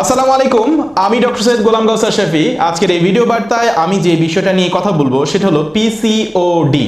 আসসালামু আলাইকুম, আমি ডক্টর সৈয়দ গোলাম গৌসার শফি। আজকের এই ভিডিও বার্তায় আমি যে বিষয়টা নিয়ে কথা বলব, সেটা হলো পিসিওডি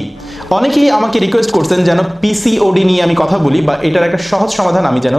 অনেকেই আমাকে রিকোয়েস্ট করছেন যেন পিসিওডি নিয়ে আমি কথা বলি, বা এটার একটা সহজ সমাধান আমি যেন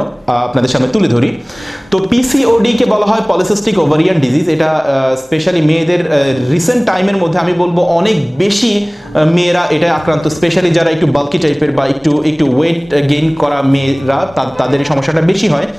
আপনাদের সামনে তুলে ধরি। তো পিসিওডি কে বলা হয় পলিসিস্টিক ওভারিয়ান ডিজিজ এটা স্পেশালি মেয়েদের রিসেন্ট টাইমের মধ্যে আমি বলব অনেক বেশি মেয়েরা এটা আক্রান্ত। স্পেশালি যারা একটু বাল্কি টাইপের বা একটু একটু ওয়েট গেইন করা মেয়েরা তাদের সমস্যাটা বেশি হয়।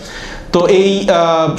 তো এই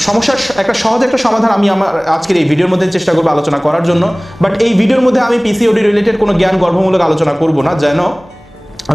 সমস্যার একটা সহজ একটা সমাধান আমি আমার আজকের এই ভিডিওর মধ্যে চেষ্টা করব আলোচনা করার জন্য। বাট এই ভিডিওর মধ্যে আমি পিসিওডি রিলেটেড কোনো জ্ঞান গর্ভমূলক আলোচনা করব না, যেন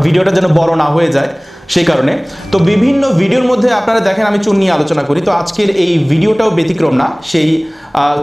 ভিডিওটা যেন বড় না হয়ে যায় সেই কারণে। তো বিভিন্ন ভিডিওর মধ্যে আপনারা দেখেন আমি চুন নিয়ে আলোচনা করি। তো আজকের এই ভিডিওটাও ব্যতিক্রম না। সেই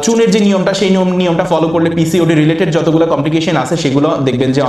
চুনের যে নিয়মটা, সেই নিয়ম, নিয়মটা ফলো করলে পিসিওডি রিলেটেড যতগুলো কমপ্লিকেশন আছে, সেগুলো দেখবেন যে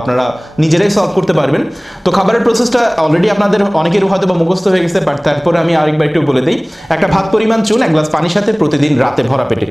আপনারা নিজেরাই সলভ করতে পারবেন। তো খাবারের প্রসেসটা অলরেডি আপনাদের অনেকের হয়তো বা মুখস্থ হয়ে গেছে বাট তারপরে আমি আরেকবার একটু বলে দিই। একটা ভাত পরিমাণ চুন, এক গ্লাস পানির সাথে প্রতিদিন রাতে ভরা পেটে।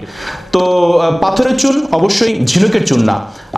তো পাথরের চুন অবশ্যই ঝিনুকের চুন না।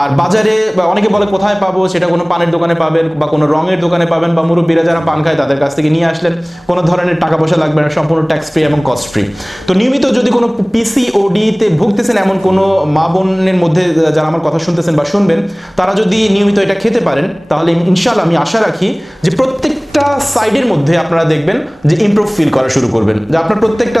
আর বাজারে অনেকে বলে, কোথায় পাবো? সেটা কোনো পানের দোকানে পাবেন বা কোনো রঙের দোকানে পাবেন বা মুরব্বীরা যারা পান খায়, তাদের কাছ থেকে নিয়ে আসলেন। কোনো ধরনের টাকা পয়সা লাগবে না, সম্পূর্ণ ট্যাক্স ফ্রি এবং কস্ট ফ্রি তো নিয়মিত যদি কোনো পিসিওডিতে ভুগতেছেন এমন কোনো মা বোনের মধ্যে যারা আমার কথা শুনতেছেন বা শুনবেন, তারা যদি নিয়মিত এটা খেতে পারেন, তাহলে ইনশাল্লাহ আমি আশা রাখি যে প্রত্যেকটা সাইডের মধ্যে আপনারা দেখবেন যে ইমপ্রুভ ফিল করা শুরু করবেন, যে আপনার প্রত্যেকটা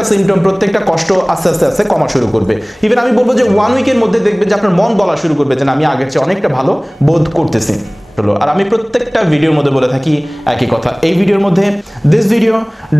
সিমটম প্রত্যেকটা কষ্ট আস্তে আস্তে আস্তে কমা শুরু করবে। ইভেন আমি বলব যে ওয়ান উইকের মধ্যে দেখবেন যে আপনার মন বলা শুরু করবে যে আমি আগের চেয়ে অনেকটা ভালো বোধ করতেছি। হলো। আর আমি প্রত্যেকটা ভিডিওর মধ্যে বলে থাকি একই কথা। এই ভিডিওর মধ্যে this video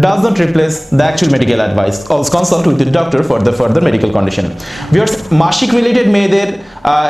does not replace the actual medical advice also consult with the doctor for the further medical condition viewers মাসিক রিলেটেড মেয়েদের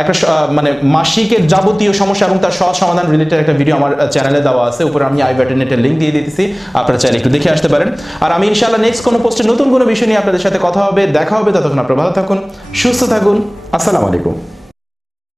একটা মানে মাসিকের যাবতীয় সমস্যা এবং তার সহজ সমাধান রিলেটেড একটা ভিডিও আমার চ্যানেলে দেওয়া আছে। উপরে আমি আই বাটনেটের লিঙ্ক দিয়ে দিতেছি। আপনারা চাইলে একটু দেখে আসতে পারেন। আর আমি ইনশাআল্লাহ নেক্সট কোনো পোস্টে নতুন কোনো বিষয় নিয়ে আপনাদের সাথে কথা হবে, দেখা হবে। ততক্ষণ আপনারা ভালো থাকুন, সুস্থ থাকুন। আসসালামু আলাইকুম।